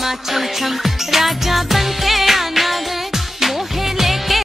my chum chum. Raj